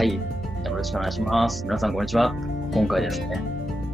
はい。よろしくお願いします。皆さん、こんにちは。今回ですね、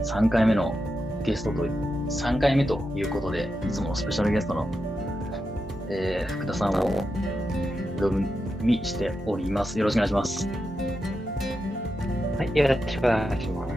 3回目のゲストと、3回目ということで、いつものスペシャルゲストの、えー、福田さんをお呼びしております。よろしくお願いします。はい、よろしくお願いします。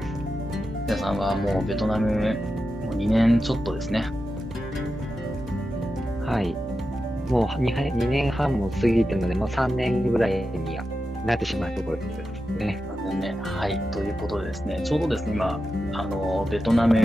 福田さんはもうベトナム、もう2年ちょっとですね。はい。もう 2, 2年半も過ぎてるので、もう3年ぐらいにはなってしまうところですね。ねはい、ということでですね、ちょうどですね、今、あのベトナム、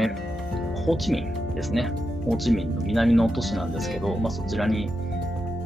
ホーチミンですね、ホーチミンの南の都市なんですけど、まあ、そちらに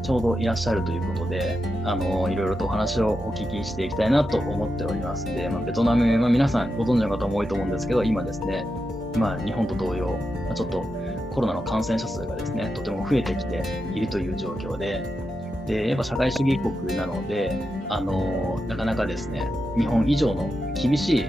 ちょうどいらっしゃるということで、あのいろいろとお話をお聞きしていきたいなと思っております。で、まあ、ベトナム、まあ、皆さんご存知の方も多いと思うんですけど、今ですね、まあ、日本と同様、ちょっとコロナの感染者数がですね、とても増えてきているという状況で、で、やっぱ社会主義国なので、あのなかなかですね、日本以上の厳しい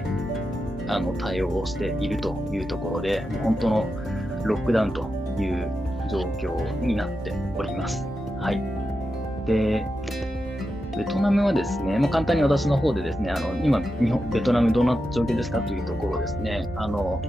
あの対応をしているというところで、本当のロックダウンという状況になっております。はい。で、ベトナムはですね、まあ、簡単に私の方でですね、あの今日本、ベトナムどんな状況ですかというところですね、あの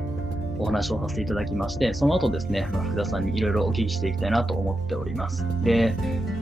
お話をさせていただきまして、その後ですね、福田さんにいろいろお聞きしていきたいなと思っております。で、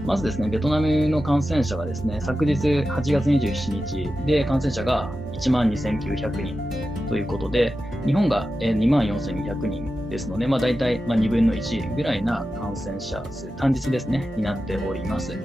まずですね、ベトナムの感染者がですね、昨日8月27日で感染者が1万2900人ということで、日本が2万4200人ですので、まあ、大体2分の1ぐらいな感染者数、単日ですね、になっております。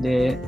で、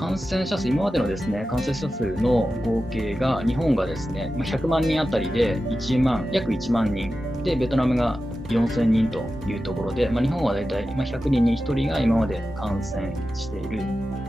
感染者数、今までのですね、感染者数の合計が、日本がですね、100万人あたりで1万、約1万人、で、ベトナムが4000人というところで、まあ、日本は大体100人に1人が今まで感染している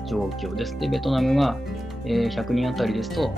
状況です。で、ベトナムは100人あたりですと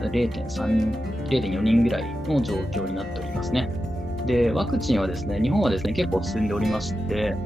0.3、0.4人ぐらいの状況になっておりますね。で、ワクチンはですね、日本はですね、結構進んでおりまして、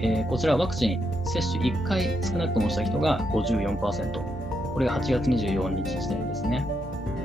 えー、こちらワクチン接種1回少なくともした人が54%。これが8月24日時点ですね。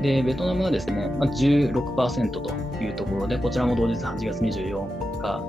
で、ベトナムはですね、まあ、16%というところで、こちらも同日8月24日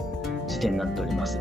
時点になっております。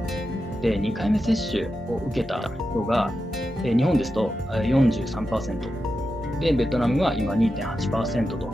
で、2回目接種を受けた人が、日本ですと43%。で、ベトナムは今2.8%と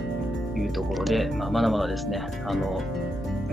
いうところで、まあ、まだまだですね、あの、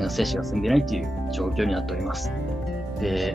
接種が進んでいないという状況になっております。で、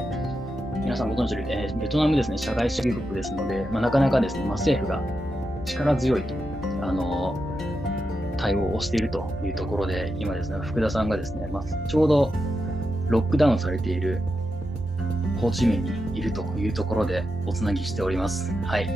皆さんご存知のように、えー、ベトナムですね、社会主義国ですので、まあ、なかなかですね、まあ、政府が力強いあの対応をしているというところで、今ですね、福田さんがですね、まあ、ちょうどロックダウンされているホーチミンにいるというところでおつなぎしております。はい。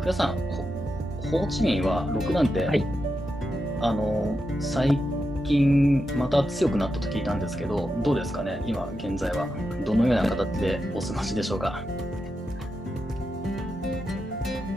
福田さん、ホーチミンはロックダウンって、はい、あの最近また強くなったと聞いたんですけど、どうですかね、今現在は。どのような形でお過ごしでしょうか？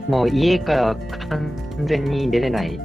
もう家から完全に出れない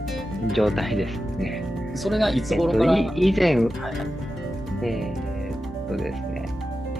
状態ですね。それがいつ頃から、えっと、以前、はい、えー、っとですね、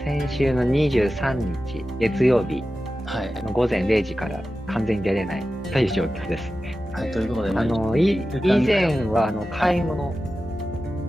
先週の23日月曜日はい、午前0時から完全に出れないという状況です。はい、ということで、あの以前はあの買い物、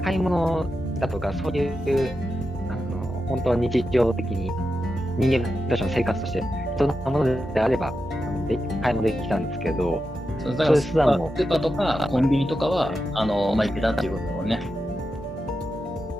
買い物だとか、そういうあの本当は日常的に人間としての生活として必要なものであればで買い物できたんですけど、そうだからスーパーとかコンビニとかはあの、まあ、行けたっていうことだね。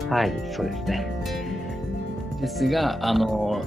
はい、そうですね。ですが、あの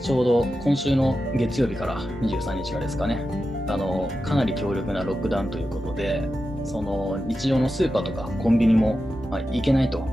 ちょうど今週の月曜日から23日がですかね、あのかなり強力なロックダウンということで、その日常のスーパーとかコンビニも、まあ、行けないと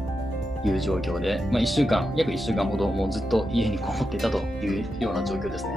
いう状況で、まあ、1週間、約1週間ほどもうずっと家にこもっていたというような状況ですね。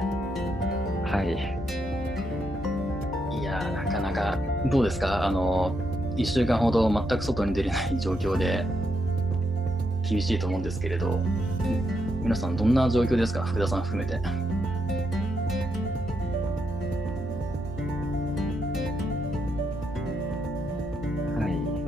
はい。いやなかなかどうですか？あの、1週間ほど全く外に出れない状況で厳しいと思うんですけれど、皆さんどんな状況ですか？福田さん含めて。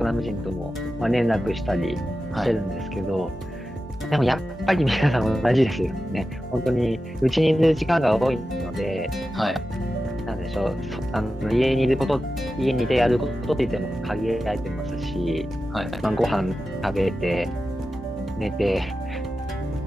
ラム人とも、まあ、連絡したりしてるんですけど、はい、でもやっぱり皆さん同じですよね。本当にうちにいる時間が多いので、はい、なんでしょうあの家にいること家にいてやることって言っても限られてますし、はい。まあ、ご飯食べて寝て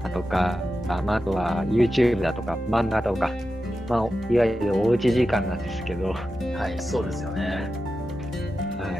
あとか、あまあ、あとは YouTube だとか漫画とか、まあ、いわゆるおうち時間なんですけど、ははい、そうですよね。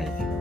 い、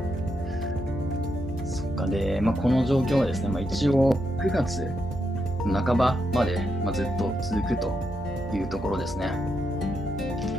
で、まあ、この状況はですね、まあ、一応9月半ばまで、まあ、ずっと続くというところですね。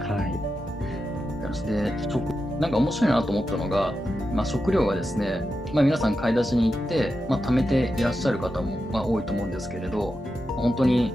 はい、そして食なんか面白いなと思ったのが、まあ、食料がですね、まあ、皆さん買い出しに行って、まあ、貯めていらっしゃる方も、まあ、多いと思うんですけれど本当に、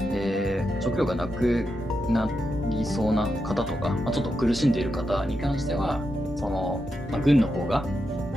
えー食料がなくなりそうな方とか、まあ、ちょっと苦しんでいる方に関してはその、まあ、軍の方が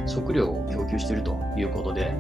食料を供給しているということで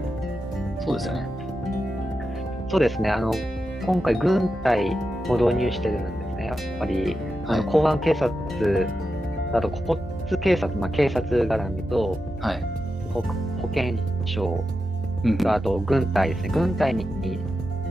そうですよね。そうですね、あの今回、軍隊を導入してるんですね、やっぱり、あはい。の公安警察、あと交通警察、まあ、警察絡みとはい。保保健省うんと、あと軍隊ですね、軍隊に、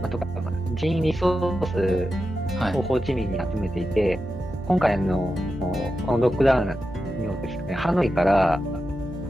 まあ、とか、まあ人員リソースはい。をホーチミンに集めていて、今回のこのロックダウンによってですね、ハノイから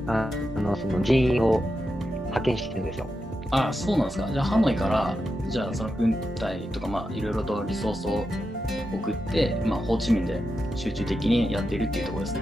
ああのその人員を派遣してるんですよ。あそうなんですか？じゃあ、ハノイから、じゃあ、その軍隊とか、まあ、いろいろとリソースを送って、まあ、ホーチミンで集中的にやっているっていうところですね。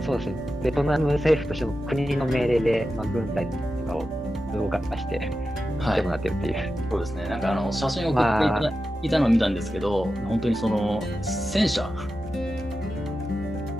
そうですね、ベトナム政府としても国の命令で、まあ、軍隊とかを動かしてはいても。らってるっていう。そうですね。なんか、あの、写真を送っていただいたのを見たんですけど、本当にその、戦車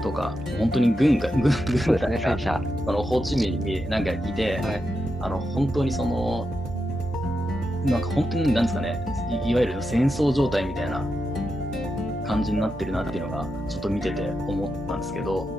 とか、本当に軍が、軍が戦車。そのホーチミンになんかいて、はい。あの本当にそのなんか本当になんですかねいいわゆる戦争状態みたいな感じになってるなっていうのがちょっと見てて思ったんですけど、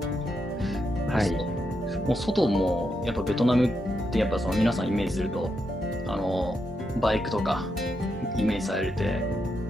はい。そもう外もやっぱベトナムってやっぱその皆さんイメージするとあのバイクとかイメージされて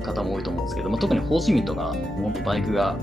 方も多いと思うんですけど、まあ、特にホーチミンとか本当バイクが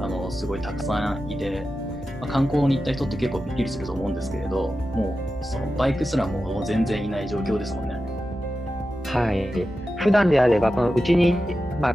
あのすごいたくさんいて、まあ、観光に行った人って結構びっくりすると思うんですけれどもうそのバイクすらももう全然いない状況ですもんね。はい。普段であれば、このうちに、まあ、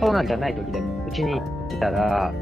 コロナじゃない時でも、うちにいたら、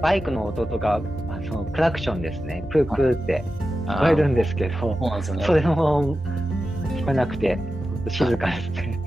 バイクの音とか、あそのクラクションですね、プープーって聞こえるんですけど、そうなんですよね。それも聞こえなくて、静かですね。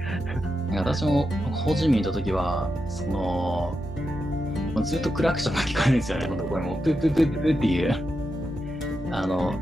私もホーチミン行った時は、その、ずっとクラクションが聞こえるんですよね、このところも。プープープープーっていう。あの、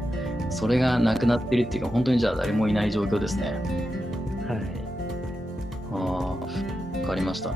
それがなくなってるっていうか、本当にじゃあ誰もいない状況ですね。はい。ああ、わかりました。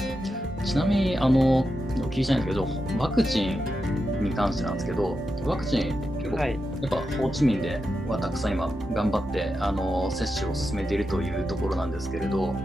ちなみに、あの、お聞きしたいんですけど、ワクチンに関してなんですけど、ワクチン、結構、はい。やっぱホーチミンではたくさん今頑張ってあの接種を進めているというところなんですけれど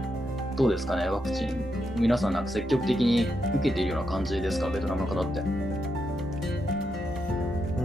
どうですかねワクチン。皆さんなんか積極的に受けているような感じですかベトナムの方って。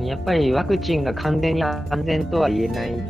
やっぱりワクチンが完全に安全とは言えないっ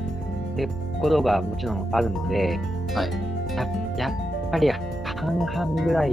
てことがもちろんあるので、はい。ややっぱり半々ぐらい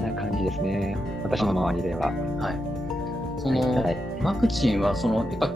な感じですね、私の周りでは。はい。その、はい。ワクチンはそのやっぱ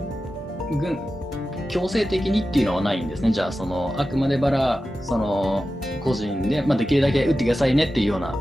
軍強制的にっていうのはないんですね。じゃあそのあくまでばらその個人で、まあ、できるだけ打ってくださいねっていうような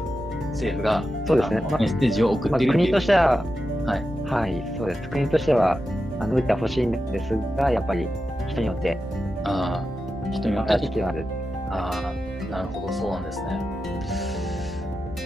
政府がそうですね。まあメッセージを送まあ、っているっていう、国としては、はい。はい、そうです。国としては、あの打ってほしいんですが、やっぱり人によって、ああ人によって。は時期はある。ああ、なるほど、そうなんですね。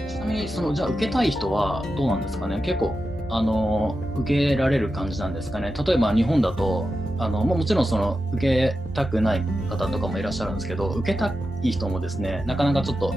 ちなみに、そのじゃあ受けたい人はどうなんですかね、結構あの受けられる感じなんですかね。例えば日本だと、あのももちろんその受けたくない方とかもいらっしゃるんですけど、受けたい人もですね、なかなかちょっと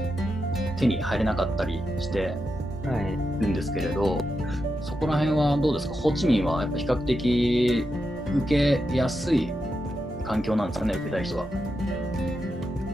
手に入れなかったりしてはい。るんですけれど、そこら辺はどうですか、ホーチミンはやっぱ比較的受けやすい環境なんですかね、受けたい人は。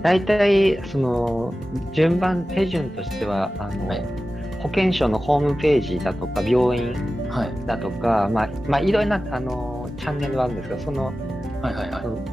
大体、その、順番、手順としては、あの、はい保健所のホームページだとか、病院はい、だとか、まあ、まあ、いろいろな、あの、チャンネルはあるんですが、その、はい、はい、はいそ。の受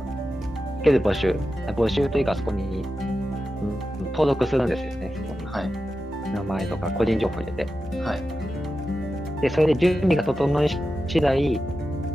ける募集、募集というか、そこに、うん登録するんですよね、そこに。はい、名前とか個人情報入れて。はい、で、それで準備が整い次第、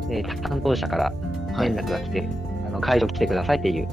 えー担当者からはい連絡が来て、あの会場来てくださいっていう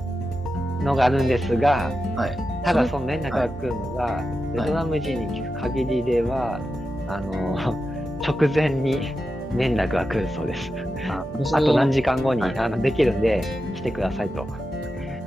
のがあるんですが、はい。ただそその連絡が来るのが、ベトナム人に聞く限りでは、あの 直前に連絡が来るそうです。ああと何時間後に、はいあのできるんで来てくださいと。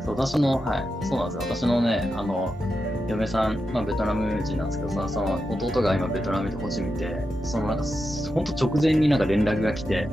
そう私の、はい、そうなんですよ。私のね、あの、嫁さん、まあ、ベトナム人なんですけどさ、その弟が今ベトナムでホチミンで、そのなんか、本当直前になんか連絡が来て、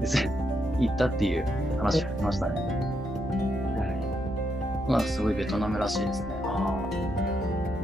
で 行ったっていう話がありましたね。はまあ、すごいベトナムらしいですね。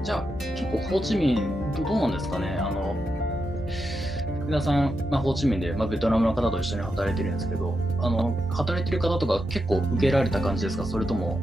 じゃあ、結構ホーチミンど、どうなんですかね。あの、福田さん、まあ、ホーチミンで、まあ、ベトナムの方と一緒に働いてるんですけど、あの、働いてる方とか結構受けられた感じですか？それとも、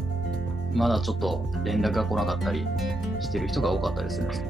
まだちょっと連絡が来なかったりしてる人が多かったりするんですか？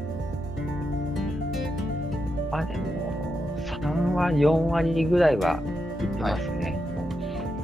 あでも、3割、4割ぐらいは行ってますね。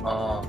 あ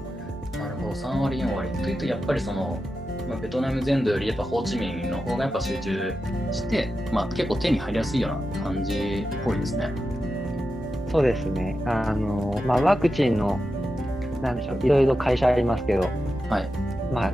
あ、なるほど、3割、4割。というと、やっぱりその、まあ、ベトナム全土よりやっぱホーチミンの方がやっぱ集中して、まあ、結構手に入りやすいような感じっぽいですね。そうですね。あの、まあ、ワクチンの、なんでしょう、いろいろ会社ありますけど、はい。まあ、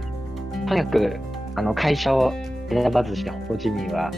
とにかく、あの、会社を選ばずして、ホーチミンは、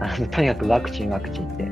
あのとにかくワクチン、ワクチンって、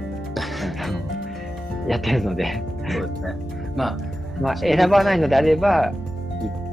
あのやってるので、そうですね。ままあ、選ばないのであれば、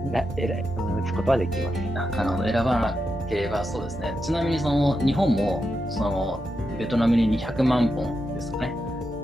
いなえ打つことはできます。あ、あの選ばなければそうですね。ちなみにその日本もそのベトナムに200万本ですかね。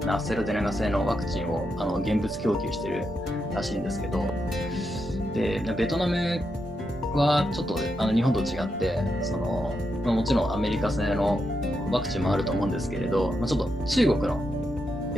アステラゼネガ製のワクチンをあの現物供給してるらしいんですけど、でベトナムはちょっとあの日本と違って、そのま、もちろんアメリカ製のワクチンもあると思うんですけれど、ま、ちょっと中国の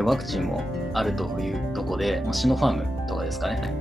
ワクチンもあるというとこで、ま、シノファームとかですかね、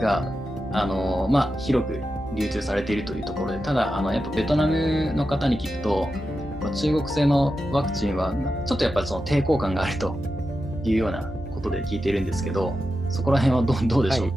があの、まあ、広く流通されているというところで、ただ、あのやっぱベトナムの方に聞くと、まあ中国製のワクチンはちょっとやっぱりその抵抗感があるというようなことで聞いているんですけど、そこら辺はどうどうでしょう？か、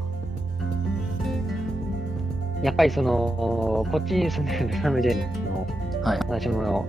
やっぱりその、こっちに住んでるベトナム人のはい。私も、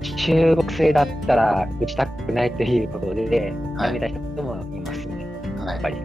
中国製だったら打ちたくないということで、はい。やめた人もいますね、はい。やっぱり。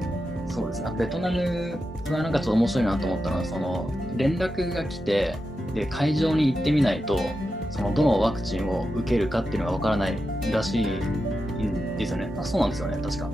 そうです。ね。ベトナムはなんかちょっと面白いなと思ったのは、その連絡が来て、で会場に行ってみないと、そのどのワクチンを受けるかっていうのがわからないらしいんですよね。あそうなんですよね、確か。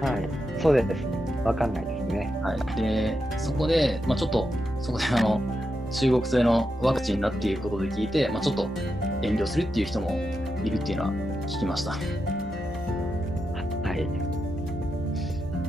はい、そうです。わかんないですね。はい、で、そこで、まあ、ちょっと、そこであの中国製のワクチンだっていうことで聞いて、まあ、ちょっと遠慮するっていう人もいるっていうのは聞きました。はい。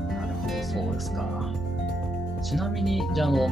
なるほど、そうですか。ちなみに、じゃあ、あの、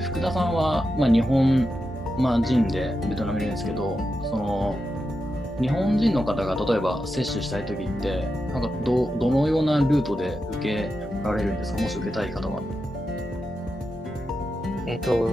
福田さんは、まあ、日本、まあ、人でベトナムにいるんですけど、その、日本人の方が例えば接種したいときって、なんかどどのようなルートで受けられるんですか、もし受けたい方は。えっ、と、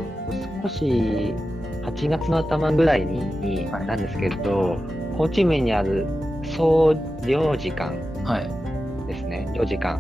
少し8月の頭ぐらいにはいなんですけど、ホーチミンにある総領事館はい。ですね、領事館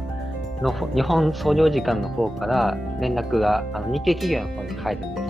のほ日本総領事館の方から連絡があの日系企業の方に入るんで。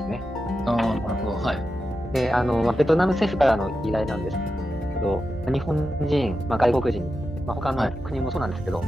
ああ、なるほど。はい。であのまあベトナム政府からの依頼なんですけど、日本人、まあ、外国人、まあ、他のはい国もそうなんですけど、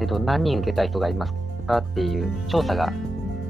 えっと、何人受けたい人がいますかっていう調査が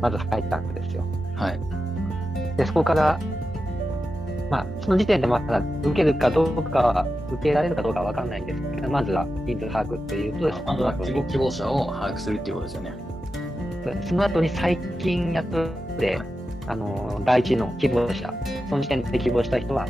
まず入ったんですよ。はい。で、そこから、まあ、その時点でまだ受けるかどうかは、受けられるかどうかは分かんないんですけど、まずは人数把握っていうと、あのその後に希望者を把握するっていうことですよね。その後に最近やっとで、あの第一の希望者、その時点で希望した人は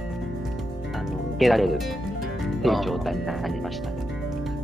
あの受けられるっていう状態になりましたね。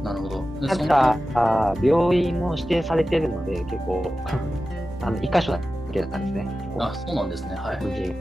なるほど。ただあ、病院も指定されてるので、結構、あの一箇所だけだったんですね。あ、そうなんですね。はい。はい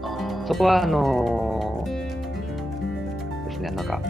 あーそこは、あのーですね、なんか、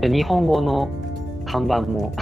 で日本語の看板も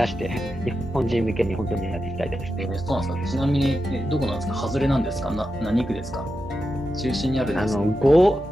出して、日本人向けに本当にやっていきたいですね。えーそうなんですか？ちなみに、えどこなんですか？外れなんですか？な何区ですか？中心にあるんですか？あの、ご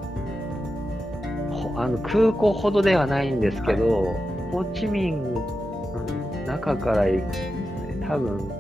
ほあの空港ほどではないんですけど、ホーチミン、うん中から行くね、多分、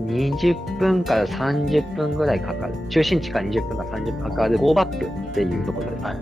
20分から30分ぐらいかかる。中心地から20分から30分かかる、ゴーバックっていうところですね。はい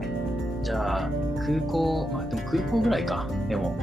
じゃあ、空港、まあ、でも空港ぐらいか。でも、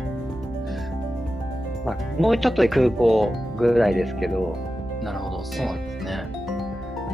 まあ、もうちょっとで空港ぐらいですけど、なるほど、そうなんですね。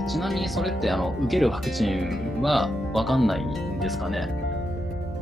ちなみにそれってあの受けるワクチンは分かんないんですかね？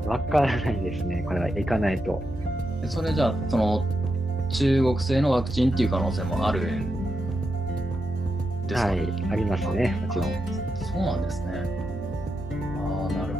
わからないですね、これは行かないと。でそれじゃあその中国製のワクチンっていう可能性もあるんですか、はい、ありますね、もちろん。そうなんですね。ああ、なる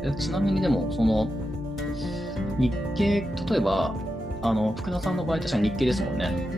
えちなみにでも、その日系、例えば、あの福田さんの場合、確かに日系ですもんね。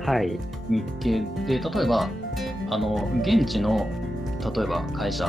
はい。日系で、例えば、あの現地の例えば会社、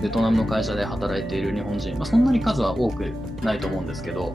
ベトナムの会社で働いている日本人、まあ、そんなに数は多くないと思うんですけど、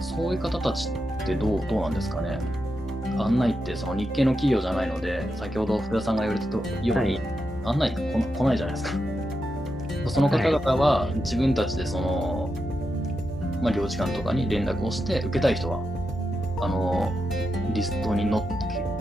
そういう方たちってどうどうなんですかね。案内ってその日系の企業じゃないので、先ほど福田さんが言われたように、はい案内って来ないじゃないですか。その方々は自分たちでその、まあ、領事館とかに連絡をして、受けたい人はあのリストに載っ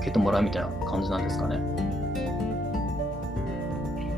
けてもらうみたいな感じなんですかね。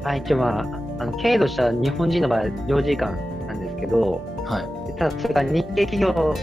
はい、一応まあ、あの経営としては日本人の場合、領事館なんですけど、はい。ただそれが日系企業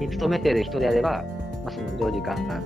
に勤めている人であれば、まあ、その領事館が、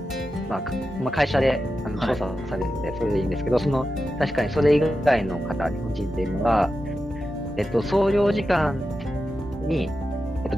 まあかまあ、会社であのはい調査されるんで、それでいいんですけど、その確かにそれ以外の方、日本人っていうのは、えっと、総領事館に、えっと、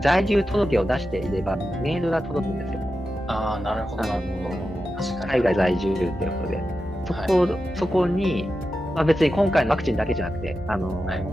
在住届を出していれば、メールが届くんですよ。ああ、なるほど、あなるほのど。確かに。海外在住ということで、そこ,、そこに、まあ、別に今回のワクチンだけじゃなくて、あのはい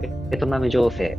ベベトナム情勢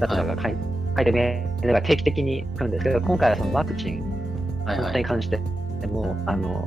だとかが書い,、書いてメールが定期的に来るんですけど、今回はそのワクチンはいはい。に関しても、あの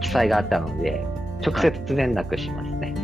記載があったので、直接連絡しますね。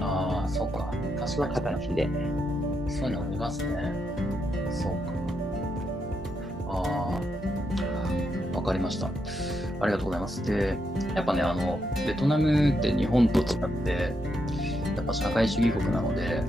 ああ、そうか。確かに。形で。そういうのありますね。そうか。ああ、わかりました。ありがとうございます。で、やっぱね、あの、ベトナムって日本と違って、やっぱ社会主義国なので、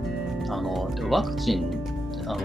あの、ワクチン、あの、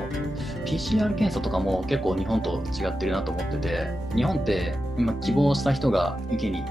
PCR 検査とかも結構日本と違ってるなと思ってて、日本って今希望した人が受けに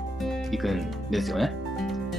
行くんですよね。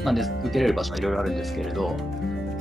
なんで、受けれる場所はいろいろあるんですけれど、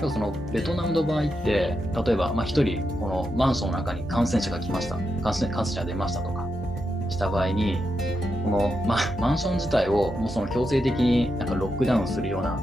けどそのベトナムの場合って例えばまあ1人このマンションの中に感染者が来ました感染感染者が出ましたとかした場合にこの、ま、マンション自体をもうその強制的になんかロックダウンするような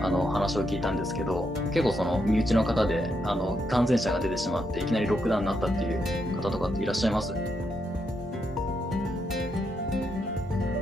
あの話を聞いたんですけど結構その身内の方であの感染者が出てしまっていきなりロックダウンになったっていう方とかっていらっしゃいます？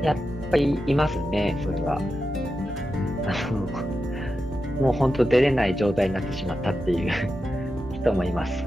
やっぱりいますね、それは。もう本当出れない状態になってしまったっていう 人もいます。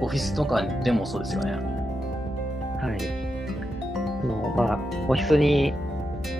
オフィスとかでもそうですよねはい。もうまあ、オフィスに、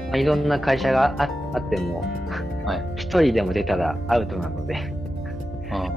まあ、いろんな会社がああっても、はい 一人でも出たらアウトなので、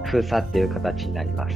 封鎖っていう形になります。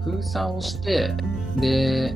封鎖をして、で、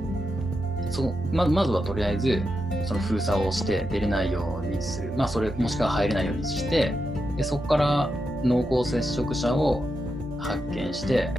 そのままずはとりあえず、その封鎖をして出れないようにする、まあ、それもしくは入れないようにして、でそこから濃厚接触者を発見して、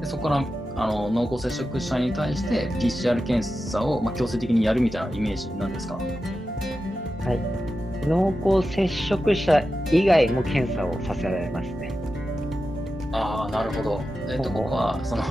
でそこからあの濃厚接触者に対して PCR 検査を、まあ、強制的にやるみたいなイメージなんですか？はい。濃厚接触者以外も検査をさせられますね。ああ、なるほど。えっと、ここは、その、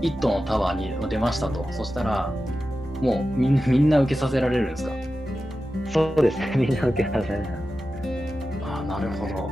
い一棟のタワーに出ましたと。そしたら、もうみんみんな受けさせられるんですか？そうですね、みんな受けさせられる。なるほど。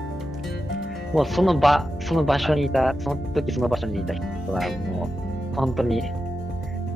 もうその場、その場所にいた、その時その場所にいた人は、もう本当に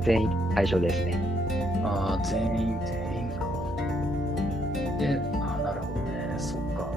全員対象ですね。ああ、全員、全員か。で、ああ、なるほどね。そっか。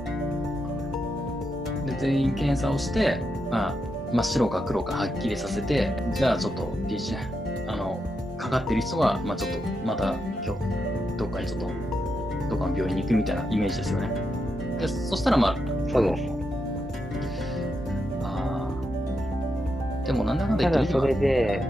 で、全員検査をして、まあ、真っ白か黒かはっきりさせて、じゃあちょっと PC、あの、かかってる人は、まあちょっと、また今日、どっかにちょっと、どっかの病院に行くみたいなイメージですよね。で、そしたらまあ、そうです。ああ。でもなんだかんだた言ってだそれで、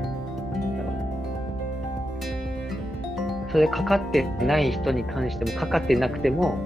それかかってない人に関しても、かかってなくても、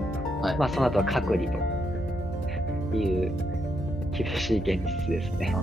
はいまあその後は隔離という厳しい現実ですね。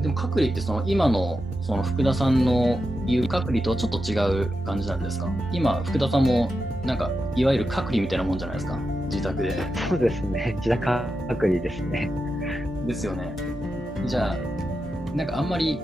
でも隔離ってその今のその福田さんの言う隔離とはちょっと違う感じなんですか？今福田さんもなんかいわゆる隔離みたいなもんじゃないですか？自宅で。そうですね。自宅隔離ですね。ですよね。じゃあなんかあんまり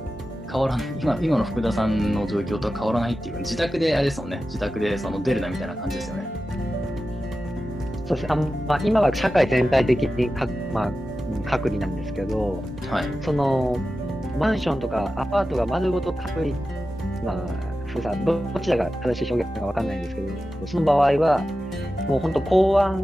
変わらない。今今の福田さんの状況とは変わらないっていう自宅であれですもんね。自宅でその出るなみたいな感じですよね。そうです。ねあまあ、今は社会全体的にか、まあ、うん隔離なんですけど、はい。そのマンションとかアパートが丸ごと隔離、まあ、封鎖どどちらが正しい表現か分かんないんですけど、その場合は、もう本当、公安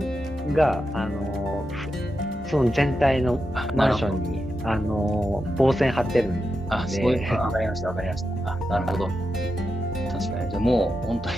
があのふその全体のあマンションにあの防線張ってるんで。あ、そういうわかりました、わかりました。あ、なるほど。確かに、じゃあもう本当に、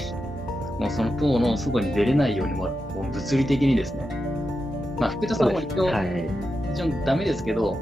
もうその塔の外に出れないようにも、もう物理的にですね。まあ、福田さんも一応、はい、一応ダメですけど、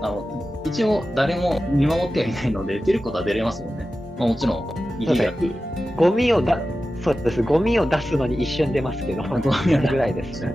あの一応誰も見守ってはいないので、出ることは出れますもんね。まあ、もちろん、いいゴミをだそうです、ゴミを出すのに一瞬出ますけど、ゴミをぐらいです。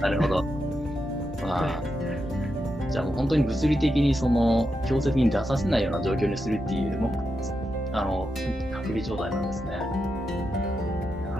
なるほど。まあ、じゃあもう本当に物理的にその強制的に出させないような状況にするっていう、もうあの隔離状態なんですね。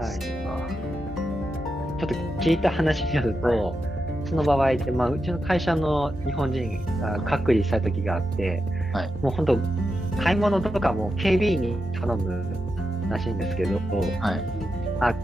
はい。ちょっと聞いた話によると、はい、その場合って、まあ、うちの会社の日本人が隔離した時があって、はい、もう本当、買い物とかも警備員に頼むらしいんですけど、はい、あ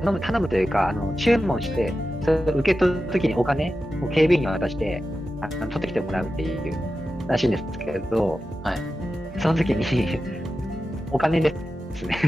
頼む頼むというかあの注文してそれを受け取るときにお金を警備員に渡してあ取ってきてもらうっていうらしいんですけど、はい、その時にお金ですね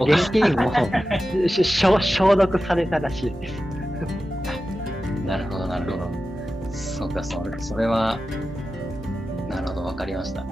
現金も 消毒されたらしいです。なるほどなるほど。そうかそれそれはなるほど分かりました。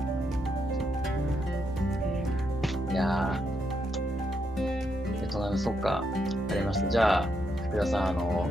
いやトナム、そっか、ありました。じゃあ、福田さん、あの、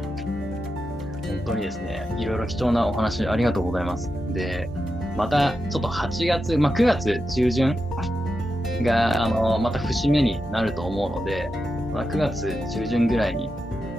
本当にですね、いろいろ貴重なお話ありがとうございます。で、またちょっと8月、まあ、9月中旬が、あの、また節目になると思うので、まあ、9月中旬ぐらいに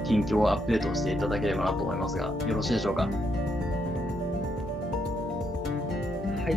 近況をアップデートしていただければなと思いますが、よろしいでしょうか？はい、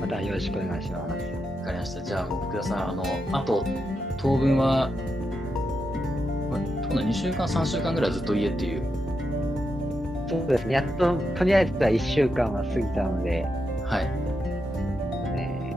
またよろしくお願いします。わかりました。じゃあ、もう福田さん、あの、あと当分は今度2週間、3週間ぐらいずっと家っていう。そうですね、やっととりあえずは1週間は過ぎたので、はい。ね、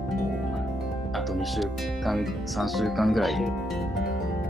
あと2週間、3週間ぐらい。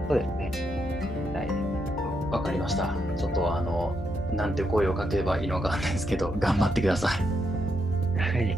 そうですね。はい。わかりました。ちょっとあの、なんて声をかければいいのかわかんないですけど、頑張ってください。はい。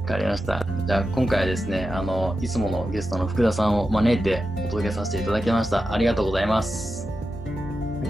わかりました。じゃあ今回はですね、あの、いつものゲストの福田さんを招いてお届けさせていただきました。ありがとうございます。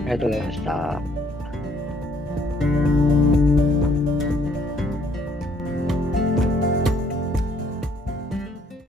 ありがとうございました。